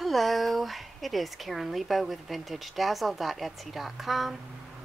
Hello, it is Karen Leabo with VintageDazzle.etsy.com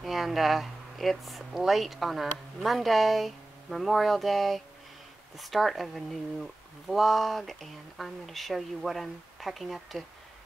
and uh, it's late on a Monday, Memorial Day, the start of a new vlog and I'm going to show you what I'm packing up to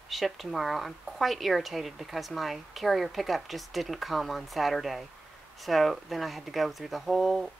ship tomorrow. I'm quite irritated because my carrier pickup just didn't come on Saturday. So then I had to go through the whole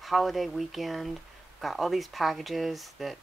holiday weekend, got all these packages that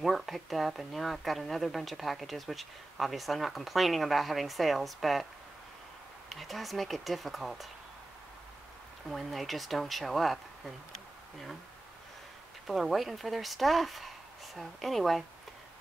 weren't picked up and now I've got another bunch of packages which obviously I'm not complaining about having sales but it does make it difficult when they just don't show up and you know people are waiting for their stuff. So anyway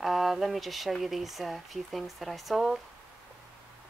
uh, let me just show you these uh, few things that I sold.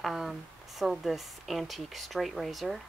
Um, sold this antique straight razor.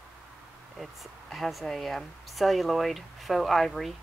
It has a um, celluloid faux ivory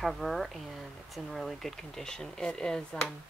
cover and it's in really good condition. It is, um,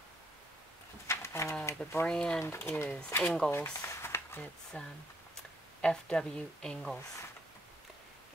uh, the brand is Ingles. It's um, FW Ingles.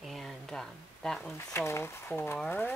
And um, that one sold for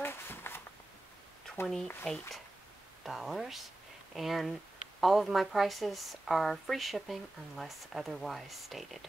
$28. And all of my prices are free shipping unless otherwise stated.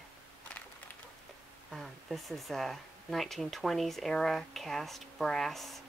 Um, this is a 1920s era cast brass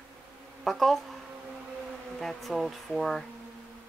buckle. That sold for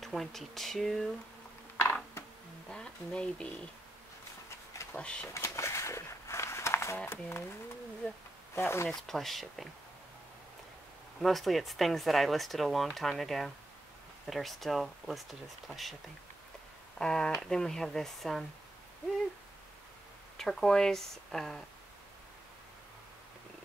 22 and that may be plus shipping. Let's see. That is, that one is plus shipping. Mostly it's things that I listed a long time ago that are still listed as plus shipping. Uh, then we have this um, eh, turquoise uh,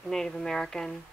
Native American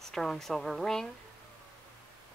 sterling silver ring.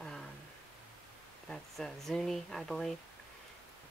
Um, that's uh, Zuni, I believe.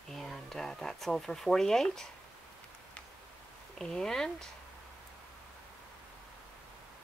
And uh, that sold for 48 And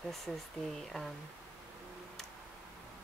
this is the um,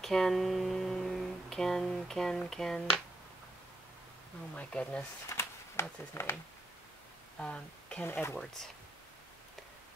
Ken, Ken, Ken, Ken. Oh my goodness. What's his name? Um, Ken Edwards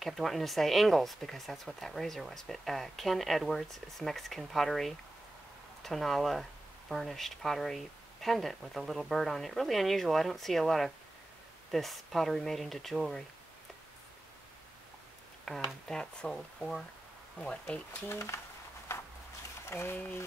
kept wanting to say Ingles because that's what that razor was. But uh, Ken Edwards is Mexican pottery, tonala burnished pottery pendant with a little bird on it. Really unusual. I don't see a lot of this pottery made into jewelry. Uh, that sold for, what, 18? 8,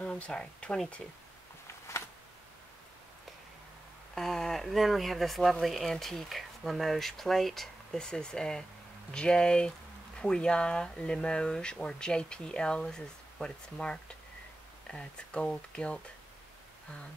oh, I'm sorry, 22. Uh, then we have this lovely antique Limoges plate. This is a J. Pouyat Limoges or JPL. This is what it's marked. Uh, it's gold gilt. Um,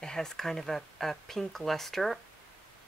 it has kind of a, a pink luster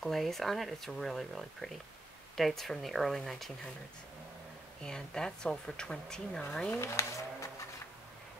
glaze on it. It's really, really pretty. Dates from the early 1900s. And that sold for 29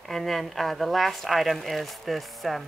And then uh, the last item is this um,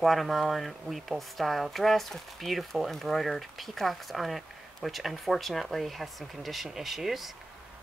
Guatemalan Huipil style dress with beautiful embroidered peacocks on it which unfortunately has some condition issues.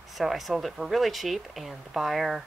So I sold it for really cheap, and the buyer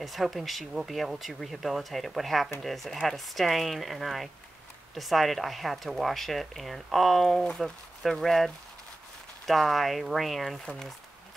is hoping she will be able to rehabilitate it. What happened is it had a stain, and I decided I had to wash it, and all the, the red dye ran from this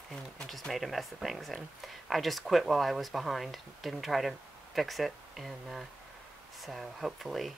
and, and just made a mess of things. And I just quit while I was behind, didn't try to fix it, and uh, so hopefully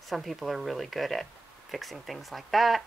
some people are really good at fixing things like that.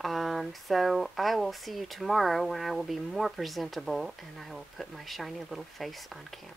Um, so I will see you tomorrow when I will be more presentable and I will put my shiny little face on camera.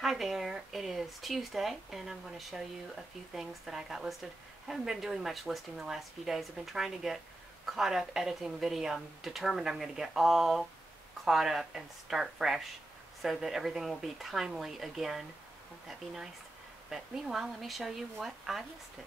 Hi there, it is Tuesday and I'm going to show you a few things that I got listed. I haven't been doing much listing the last few days. I've been trying to get caught up editing video. I'm determined I'm going to get all caught up and start fresh so that everything will be timely again. Won't that be nice? But meanwhile, let me show you what I listed.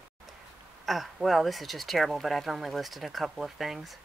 Uh, well, this is just terrible, but I've only listed a couple of things.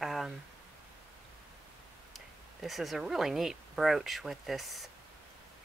Um, this is a really neat brooch with this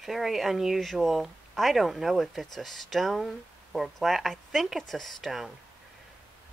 very unusual, I don't know if it's a stone or glass, I think it's a stone,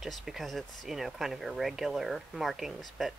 just because it's, you know, kind of irregular markings, but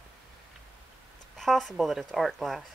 it's possible that it's art glass.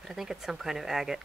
But I think it's some kind of agate.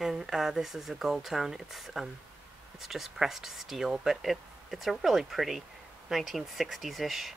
And uh, this is a gold tone. It's um, it's just pressed steel, but it it's a really pretty 1960s-ish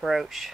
brooch.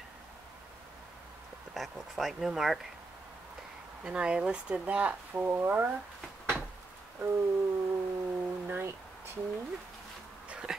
That's what the back looks like. No mark. And I listed that for oh, 19.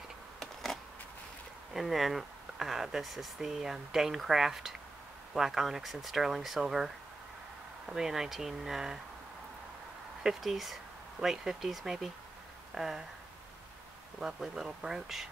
and then uh, this is the um, Danecraft black onyx and sterling silver. Probably a 1950s, uh, late 50s maybe. Uh, lovely little brooch.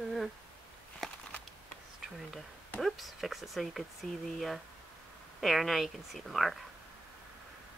Uh, just trying to, oops, fix it so you could see the, uh, there, now you can see the mark.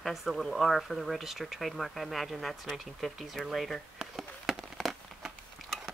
Has the little R for the registered trademark. I imagine that's 1950s or later.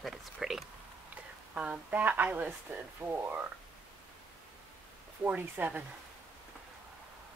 But it's pretty. Um, that I listed for 47.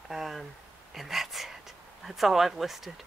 Um, and that's it. That's all I've listed.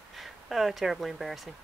Oh, terribly embarrassing.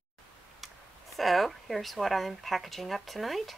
So, here's what I'm packaging up tonight.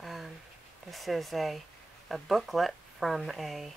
Um, this is a, a booklet from a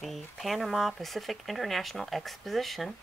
the Panama Pacific International Exposition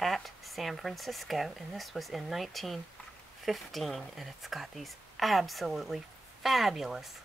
at San Francisco, and this was in 1915, and it's got these absolutely fabulous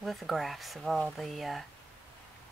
lithographs of all the uh,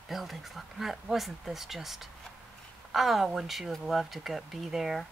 buildings. Look, wasn't this just, ah, oh, wouldn't you have loved to be there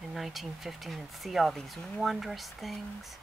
in 1915 and see all these wondrous things?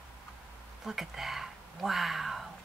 Look at that. Wow.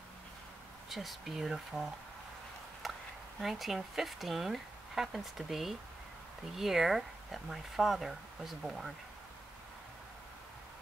Just beautiful. 1915 happens to be the year that my father was born.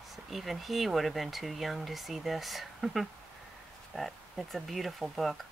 So even he would have been too young to see this. but it's a beautiful book.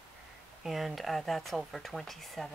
And uh, that sold for $27.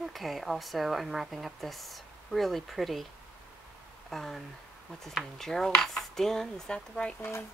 Okay, also I'm wrapping up this really pretty, um, what's his name, Gerald Sten, is that the right name?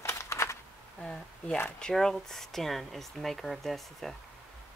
Uh, yeah, Gerald Sten is the maker of this. He's a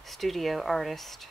studio artist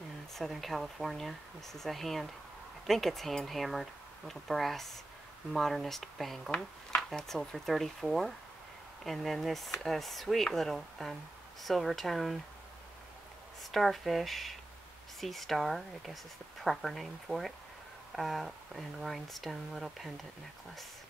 in Southern California. This is a hand, I think it's hand hammered, little brass modernist bangle. That sold for 34 And then this uh, sweet little um, silver tone starfish, sea star, I guess is the proper name for it, uh, and rhinestone little pendant necklace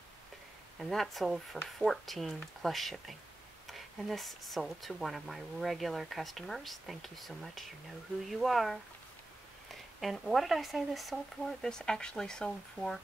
and that sold for 14 plus shipping. And this sold to one of my regular customers. Thank you so much. You know who you are. And what did I say this sold for? This actually sold for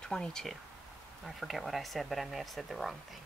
22. I forget what I said, but I may have said the wrong thing.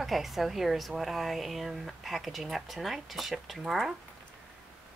Okay, so here's what I am packaging up tonight to ship tomorrow.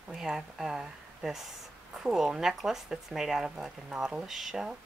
We have uh, this cool necklace that's made out of like a nautilus shell.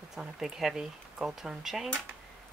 It's on a big heavy gold tone chain.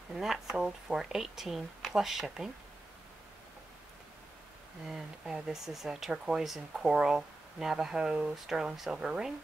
And that sold for 18 plus shipping. And uh, this is a turquoise and coral Navajo sterling silver ring.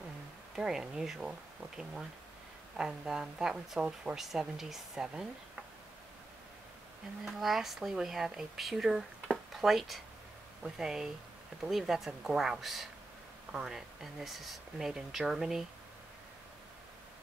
And very unusual looking one. And um, that one sold for 77 And then lastly we have a pewter plate with a, I believe that's a grouse on it. And this is made in Germany.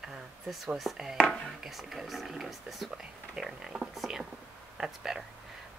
Uh, this was a, I guess it goes, he goes this way. There, now you can see him. That's better.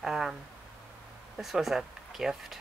Um, this was a gift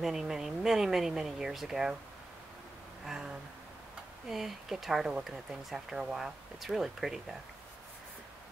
many, many, many, many, many years ago. Um, eh, get tired of looking at things after a while. It's really pretty, though.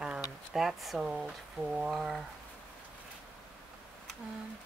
Um, that sold for, um,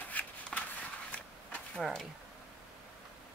where are you?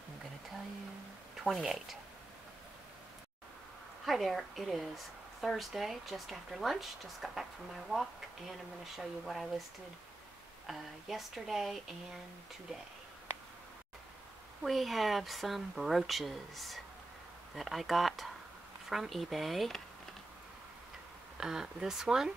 I'm going to tell you 28. Hi there, it is Thursday, just after lunch. Just got back from my walk, and I'm going to show you what I listed uh, yesterday and today. We have some brooches that I got from eBay. Uh, this one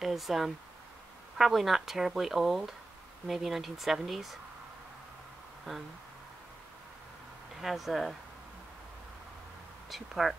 is um, probably not terribly old, maybe 1970s. Um, has a two-part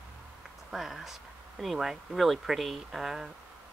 clasp. Anyway, really pretty uh,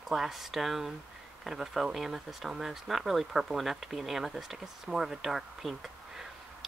glass stone, kind of a faux amethyst almost. Not really purple enough to be an amethyst. I guess it's more of a dark pink.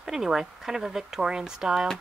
But anyway, kind of a Victorian style.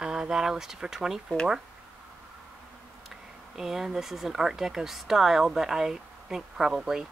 Uh, that I listed for 24 And this is an Art Deco style, but I think probably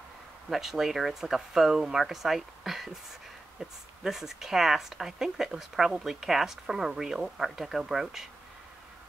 much later. It's like a faux marcasite. it's it's This is cast. I think that it was probably cast from a real Art Deco brooch.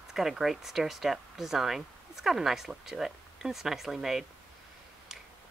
It's got a great stair-step design. It's got a nice look to it. and it's nicely made.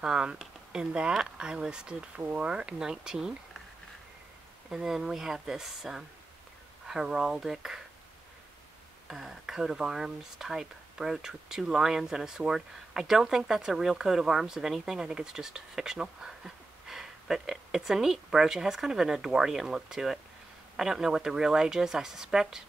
Um, and that I listed for 19. And then we have this um, heraldic uh, coat of arms type brooch with two lions and a sword. I don't think that's a real coat of arms of anything. I think it's just fictional. but it, it's a neat brooch. It has kind of an Edwardian look to it. I don't know what the real age is. I suspect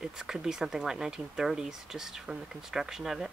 it could be something like 1930s just from the construction of it.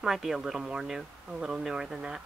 Might be a little more new, a little newer than that.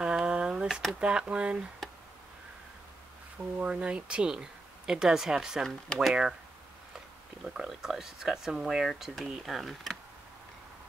Uh, listed that one for 19. It does have some wear. If you look really close, it's got some wear to the um,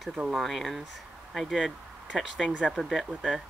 to the lions. I did touch things up a bit with a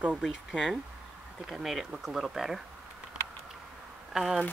gold leaf pin. I think I made it look a little better. Um,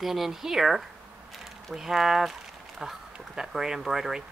then in here, we have, oh, look at that great embroidery.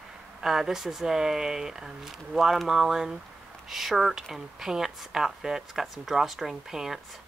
Uh, this is a um, Guatemalan shirt and pants outfit. It's got some drawstring pants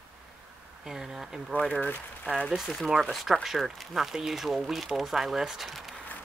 and uh, embroidered. Uh, this is more of a structured, not the usual huipils I list.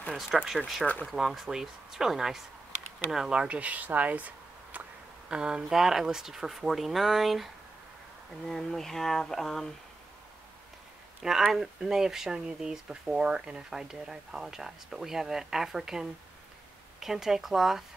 Kind of structured shirt with long sleeves. It's really nice in a largish size. Um, that I listed for 49 And then we have, um, now I may have shown you these before, and if I did, I apologize. But we have an African kente cloth,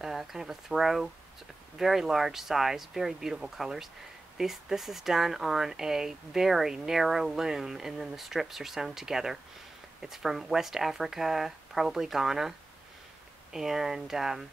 uh, kind of a throw, very large size, very beautiful colors. This, this is done on a very narrow loom, and then the strips are sewn together. It's from West Africa, probably Ghana, and um,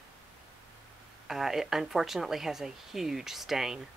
uh, it unfortunately has a huge stain.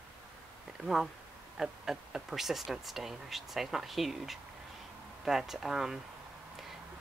Well, a, a, a, persistent stain, I should say. It's not huge, but um,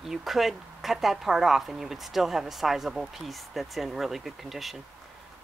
you could cut that part off and you would still have a sizable piece that's in really good condition.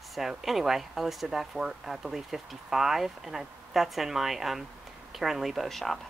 So anyway, I listed that for, I believe, 55, and I, that's in my um, Karen Leabo shop.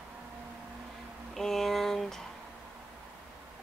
And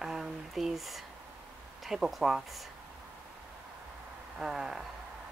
um, these tablecloths, uh,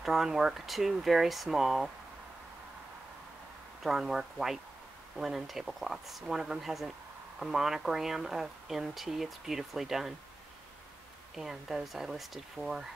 drawn work, two very small drawn work white linen tablecloths. One of them has an, a monogram of MT. It's beautifully done. And those I listed for,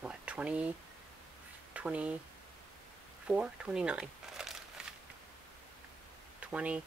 what, 20, 24, 29, 20,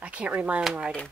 I can't read my own writing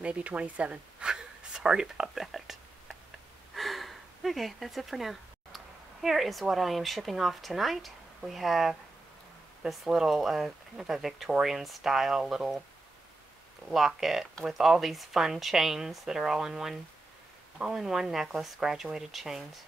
maybe 27. Sorry about that. okay, that's it for now. Here is what I am shipping off tonight. We have this little, uh, kind of a Victorian style little locket with all these fun chains that are all in one, all in one necklace, graduated chains.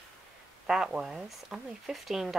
That was only $15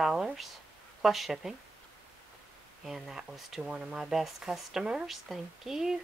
plus shipping. And that was to one of my best customers. Thank you.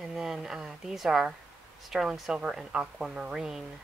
And then uh, these are sterling silver and aquamarine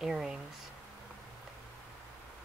earrings.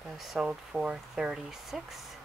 Those sold for 36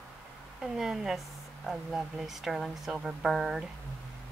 And then this a lovely sterling silver bird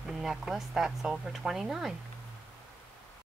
necklace that sold for 29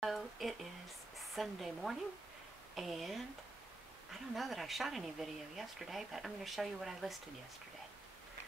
So it is Sunday morning and I don't know that I shot any video yesterday, but I'm going to show you what I listed yesterday.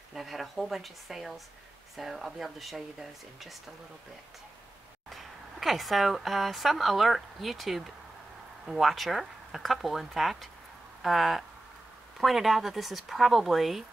And I've had a whole bunch of sales so I'll be able to show you those in just a little bit. Okay, so uh, some alert YouTube watcher, a couple in fact, uh, pointed out that this is probably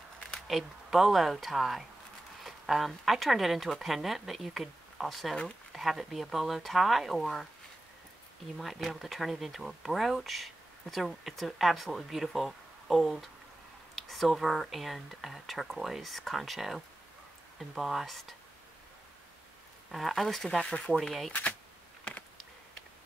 a bolo tie. Um, I turned it into a pendant, but you could also have it be a bolo tie, or you might be able to turn it into a brooch. It's a it's an absolutely beautiful old silver and uh, turquoise concho embossed. Uh, I listed that for 48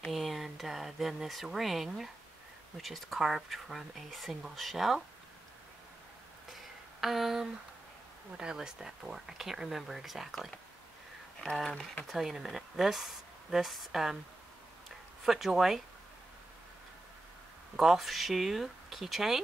And uh, then this ring, which is carved from a single shell. Um, what did I list that for? I can't remember exactly. Um, I'll tell you in a minute. This, this um, FootJoy golf shoe keychain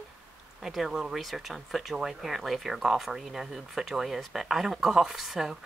I did a little research on FootJoy. Apparently, if you're a golfer, you know who FootJoy is, but I don't golf, so.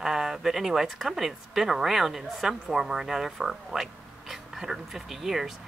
Uh, but anyway, it's a company that's been around in some form or another for like 150 years,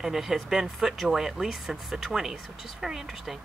and it has been FootJoy at least since the 20s, which is very interesting.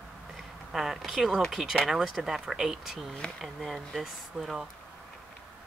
Uh, cute little keychain. I listed that for 18, and then this little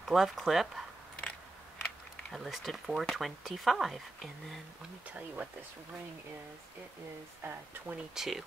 glove clip. I listed for 25 and then let me tell you what this ring is it is uh, 22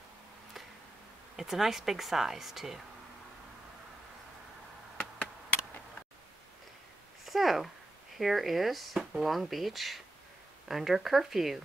it's a nice big size too So, here is Long Beach under curfew.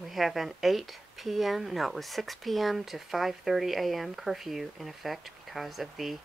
We have an 8 p.m. no, it was 6 p.m. to 5:30 a.m. curfew in effect because of the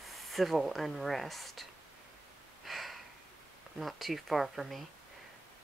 civil unrest. Not too far from me.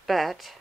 But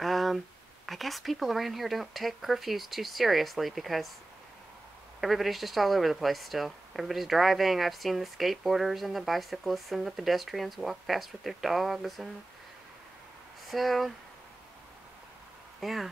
um, I guess people around here don't take curfews too seriously because everybody's just all over the place still. Everybody's driving. I've seen the skateboarders and the bicyclists and the pedestrians walk past with their dogs and so yeah.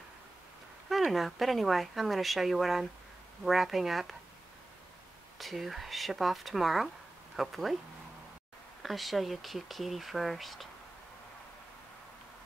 I don't know. But anyway, I'm going to show you what I'm wrapping up to ship off tomorrow, hopefully. I'll show you a cute kitty first.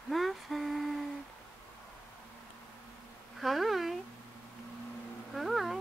Muffin. Hi. Hi.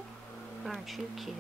Aren't you cute?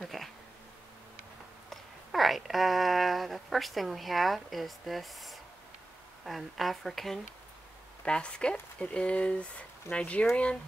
Okay. Alright, uh, the first thing we have is this um, African basket. It is Nigerian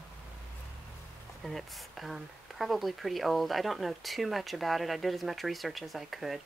and it's um, probably pretty old. I don't know too much about it. I did as much research as I could.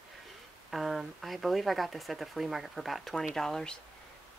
Um, I believe I got this at the flea market for about $20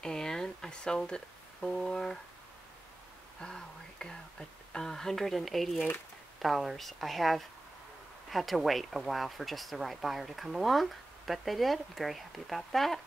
and I sold it for, oh, where'd it go? A, $188. I have had to wait a while for just the right buyer to come along, but they did. I'm very happy about that.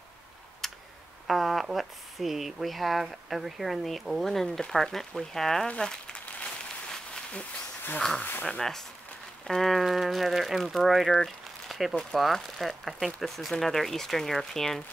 Uh, let's see, we have over here in the linen department, we have, oops, ugh, what a mess, another embroidered tablecloth. Uh, I think this is another Eastern European.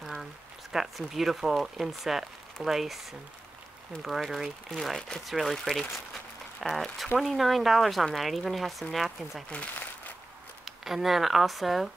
Um, it's got some beautiful inset lace and embroidery. Anyway, it's really pretty. Uh, $29 on that. It even has some napkins, I think. And then also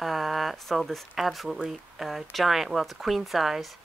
uh, sold this absolutely uh, giant, well, it's a queen size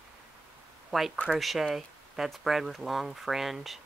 white crochet bedspread with long fringe.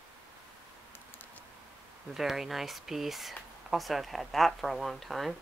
Very nice piece. Also, I've had that for a long time.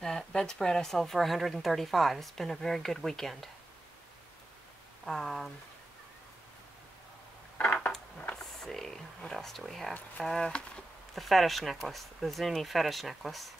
That bedspread I sold for 135. It's been a very good weekend. Um, let's see, what else do we have? Uh, the fetish necklace, the Zuni fetish necklace,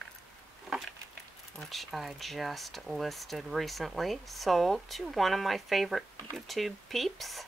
which I just listed recently, sold to one of my favorite YouTube peeps.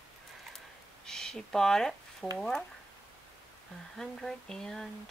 She bought it for a hundred and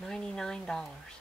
ninety-nine dollars.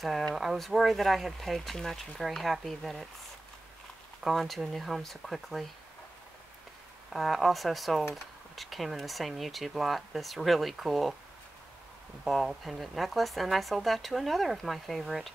So I was worried that I had paid too much. I'm very happy that it's gone to a new home so quickly. Uh, also sold, which came in the same YouTube lot, this really cool ball pendant necklace, and I sold that to another of my favorite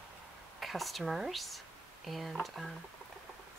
customers. And um,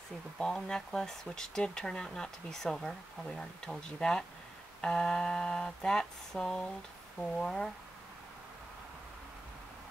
see the ball necklace, which did turn out not to be silver. Probably already told you that. Uh, that sold for.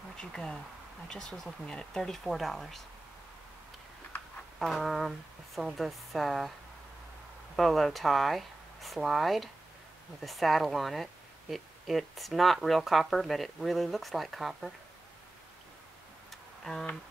Where'd you go? I just was looking at it. Thirty-four dollars. Um, I sold this uh, bolo tie slide with a saddle on it. It it's not real copper, but it really looks like copper. Um,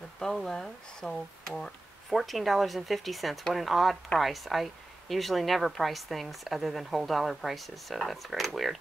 the bolo sold for fourteen dollars and fifty cents. What an odd price! I usually never price things other than whole dollar prices, so that's very weird.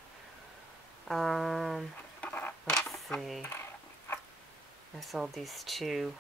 Um, let's see. I sold these two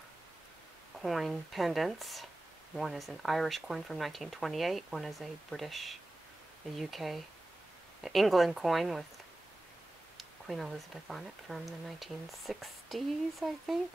coin pendants. One is an Irish coin from 1928. One is a British, a UK, an England coin with Queen Elizabeth on it from the 1960s, I think.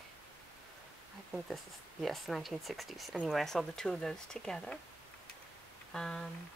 I think this is, yes, 1960s. Anyway, I sold the two of those together. Um,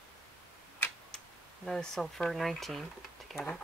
those sold for 19 together.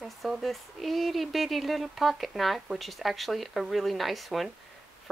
I sold this itty bitty little pocket knife, which is actually a really nice one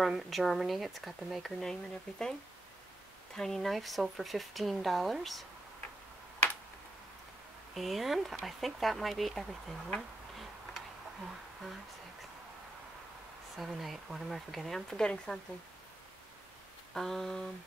from Germany. It's got the maker name and everything. Tiny knife sold for $15. And I think that might be everything. One, two, three, four, five, six, seven, eight. What am I forgetting? I'm forgetting something. Um,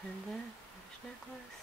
pendant, necklace.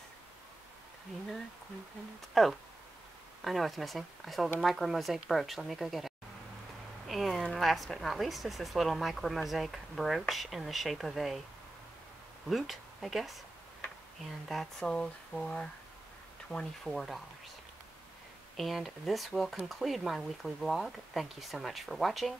Oh, I know what's missing. I sold a micro mosaic brooch. Let me go get it. And last but not least is this little micro mosaic brooch in the shape of a lute, I guess. And that sold for $24. And this will conclude my weekly vlog. Thank you so much for watching.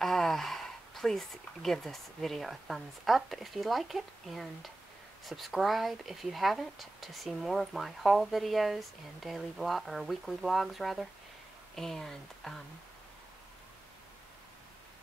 Uh, please give this video a thumbs up if you like it, and subscribe if you haven't to see more of my haul videos and daily vlog or weekly vlogs rather. And um,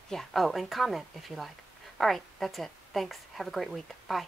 yeah, oh, and comment if you like. All right, that's it. Thanks. Have a great week. Bye.